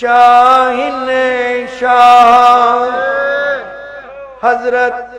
شاہن شاہ۔ حضرت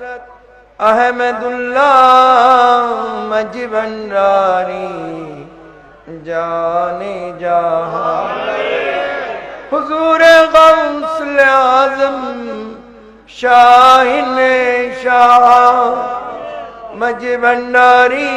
احمد اللہ مجبنڈاری جانے جہاں۔ حضور غوث اعظم شاہن شاہ۔ مجبنڈاری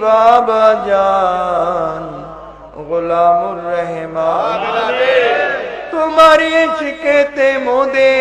بابا جان غلام الرحمان تمہاری شکیتے مودے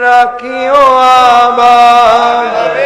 راکھیو آباد۔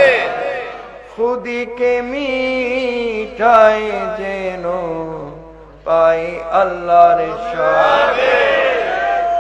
خودی کے میٹھائی جینو پائی اللہ رشاد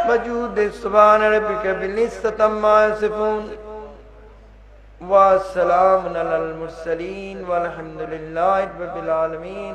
وجود سبحان ربک بالعزت عما یصفون۔ والسلام علی المرسلین والحمد للہ رب العالمین۔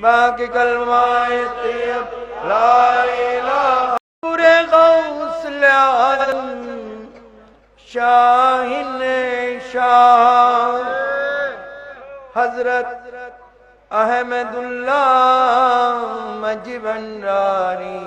باقی کلمات طیب لا الہ پورے غوث العالم شاہن شاہ حضرت احمد اللہ مجبنڈاری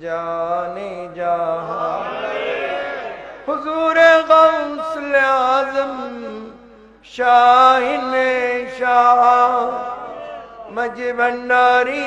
جانے جہاں۔ حضور غوث اعظم شاہن شاہ مجبنڈاری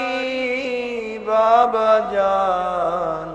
بابا جان،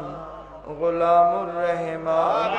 غلام الرحمان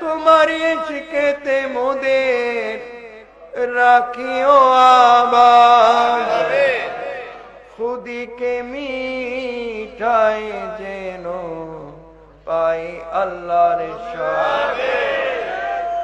تمہاری شکیتے مودے، راکھیو آباد خودی کے میٹھائی جینو پائی اللہ رشاد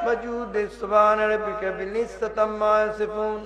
وجود سبحان ربک بالعزت عما یصفون۔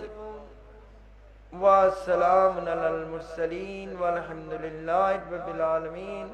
والسلام علی المرسلین والحمد للہ رب العالمین.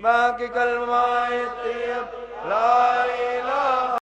باقی کلمات طیب لا الہ